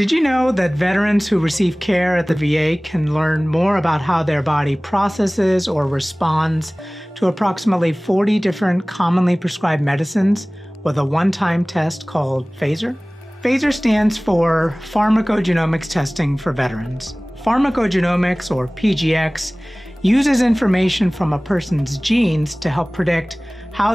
Did you know that veterans who receive care at the VA can learn more about how their body processes or responds to approximately 40 different commonly prescribed medicines with a one time test called PHASER? PHASER stands for Pharmacogenomics Testing for Veterans. Pharmacogenomics, or PGX, uses information from a person's genes to help predict how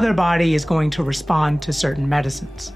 their body is going to respond to certain medicines.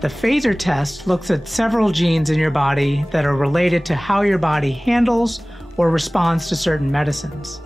The PHASER test looks at several genes in your body that are related to how your body handles or responds to certain medicines.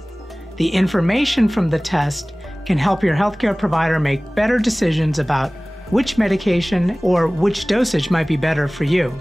The information from the test can help your healthcare provider make better decisions about which medication or which dosage might be better for you.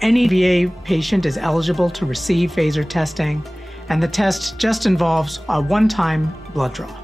Any VA patient is eligible to receive PHASER testing, and the test just involves a one time blood draw.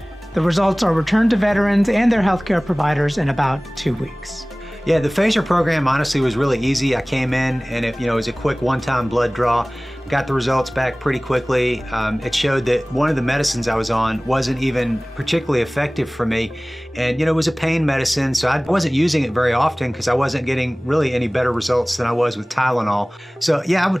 The results are returned to veterans and their healthcare providers in about two weeks. Yeah, the PHASER program honestly was really easy. I came in and it, you know, it was a quick one-time blood draw. Got the results back pretty quickly. Um, it showed that one of the medicines I was on wasn't even particularly effective for me. And, you know, it was a pain medicine, so I wasn't using it very often because I wasn't getting really any better results than I was with Tylenol. So, yeah, I would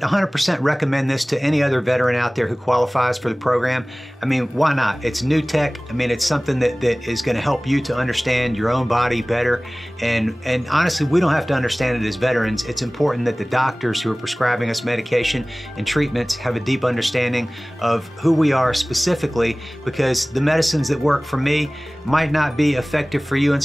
100% recommend this to any other veteran out there who qualifies for the program. I mean, why not? It's new tech. I mean, it's something that, that is going to help you to understand your own body better. And, and honestly, we don't have to understand it as veterans. It's important that the doctors who are prescribing us medication and treatments have a deep understanding of who we are specifically because the medicines that work for me might not be effective for you, and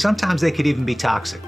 sometimes they could even be toxic.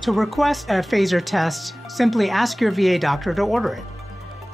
To request a PHASER test, simply ask your VA doctor to order it.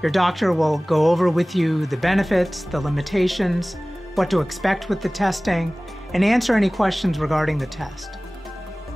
Your doctor will go over with you the benefits, the limitations, what to expect with the testing, and answer any questions regarding the test.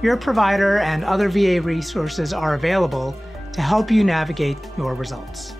Your provider and other VA resources are available to help you navigate your results.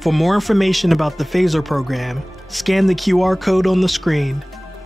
For more information about the PHASER program, scan the QR code on the screen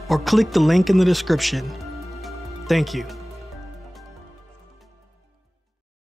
or click the link in the description. Thank you.